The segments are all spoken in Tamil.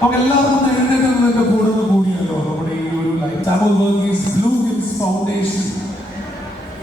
നമുക്ക് എല്ലാവർക്കും ഒന്ന് എഴുന്നേറ്റ് കൂടെ കൂടിയല്ലോ നമ്മുടെ ഈ ഒരു ലൈഫ് സാബൽ വർഗീസ് ബ്ലൂ ഹിൽസ് ഫൗണ്ടേഷൻ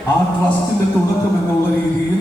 ആ ട്രസ്റ്റിന്റെ തുടക്കം എന്നുള്ള രീതിയിൽ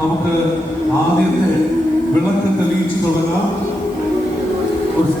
നമുക്ക് ആദ്യത്തെ വിളക്ക് തെളിയിച്ചു തുടങ്ങാം. ഒരു-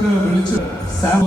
നിങ്ങൾക്ക് വിളിച്ച് സാം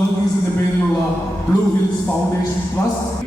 പേരിലുള്ള ബ്ലൂ ഹിൽസ് ഫൗണ്ടേഷൻ ട്രസ്റ്റ്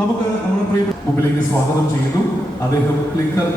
നമുക്ക് നമ്മുടെ പ്രിയ മുമ്പിലേക്ക് സ്വാഗതം ചെയ്യുന്നു. അദ്ദേഹം ക്ലിക്കർ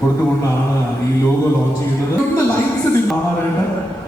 കൊടുത്തുകൊണ്ടാണ് ഈ ലോഗോ ലോഞ്ച് ചെയ്യുന്നത്. ലൈറ്റ്സ് കാണാനായിട്ട്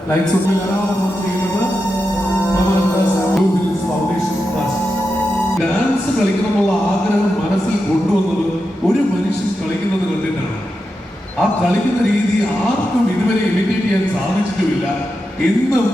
ലൈറ്റ്സ് ലോഞ്ച് ചെയ്യുന്നത്. ഡാൻസ് കളിക്കണമെന്നുള്ള ആഗ്രഹം മനസ്സിൽ കൊണ്ടുവന്നത് ഒരു മനുഷ്യൻ കളിക്കുന്നത് കണ്ടിട്ടാണ്. ആ കളിക്കുന്ന രീതി ആർക്കും ഇതുവരെ ഇമിറ്റേറ്റ് ചെയ്യാൻ സാധിച്ചിട്ടുമില്ല. എന്നും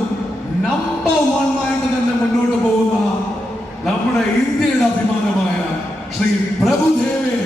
നമ്പർ വൺ ആയിട്ട് തന്നെ മുന്നോട്ട് പോകുന്ന നമ്മുടെ ഇന്ത്യയുടെ അഭിമാനമായ ശ്രീ പ്രഭുദേവെ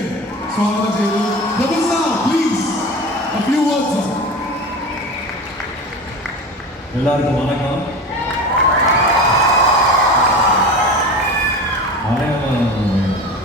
സ്വാഗതം ചെയ്തു Prabhu please a few words sir. எல்லாருக்கும் வணக்கம் மலையாளம்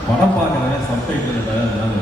படம் பார்க்குறேன் சப்டைட்டில் அதனால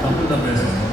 தமிழ் தான் பேசணும்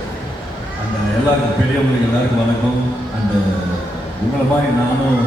அந்த எல்லாருக்கும் பெரியவங்களுக்கு எல்லாருக்கும் வணக்கம் அந்த உங்களை மாதிரி நானும்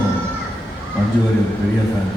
மஞ்சு வாரி ஒரு பெரிய ஃபேன்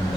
அந்த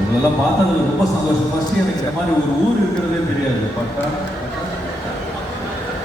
உங்களெல்லாம் பார்த்தது ரொம்ப சந்தோஷம் ஃபஸ்ட்டு எனக்கு இந்த மாதிரி ஒரு ஊர் இருக்கிறதே தெரியாது. பட்டா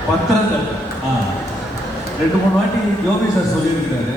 பத்திரங்கள். ஆ. ரெண்டு மூணு வாட்டி யோகி சார் சொல்லியிருக்கிறாரு.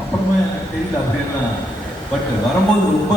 அப்புறமா எனக்கு தெரியல அப்படின்னா பட் வரும்போது ரொம்ப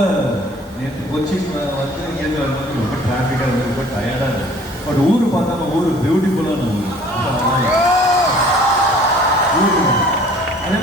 நேற்று கொச்சின் வந்து இங்கேருந்து வரும்போது ரொம்ப டிராஃபிக்காக இருந்தது. ரொம்ப டயர்டாக இருந்தது. பட் ஊர் பார்த்தாலும் ஊர் பியூட்டிஃபுல்லான ஊர் ஊர்.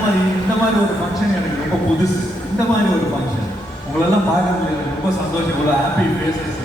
மாதிரி இந்த மாதிரி ஒரு ஃபங்க்ஷன் எனக்கு ரொம்ப புதுசு. இந்த மாதிரி ஒரு ஃபங்க்ஷன் உங்களெல்லாம் பார்க்கறதுல எனக்கு ரொம்ப சந்தோஷம். இவ்வளோ ஹாப்பி ஃபேஸஸ்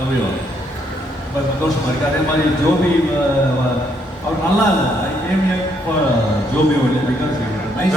லவ்யூ ரொம்ப சந்தோஷமா இருக்கு. அதே மாதிரி ஜோபி அவர் நல்லா இல்லை. I came for Joby only because nice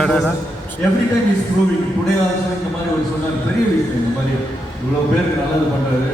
every time is proving today also இந்த மாதிரி ஒரு சொன்னார். பெரிய விஷயம். இந்த மாதிரி இவ்வளோ பேருக்கு நல்லது பண்ணுறாரு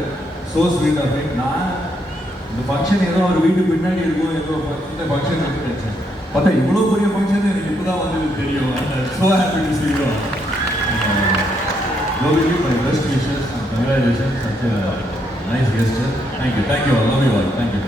ஸோ ஸ்வீட் அப்படின்னு நான் இந்த ஃபங்க்ஷன் ஏதோ ஒரு வீட்டு பின்னாடி இருக்கும் ஏதோ இந்த ஃபங்க்ஷன் நினைச்சேன். பார்த்தா இவ்வளோ பெரிய function that one little video, and I'm so happy to see you all. Uh, you my best wishes and congratulations. Such a nice gesture. Thank you. Thank you all. Love you all. Thank you.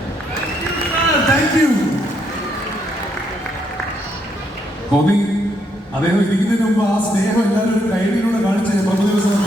Thank you. Konni അദ്ദേഹം ഇരിക്കുന്നതിന് മുമ്പ് ആ സ്നേഹം എല്ലാവരും ഒരു കൈയിലൂടെ കാണിച്ച് പ്രഭു ദിവസം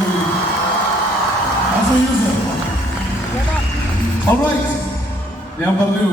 All ഞാൻ പറഞ്ഞു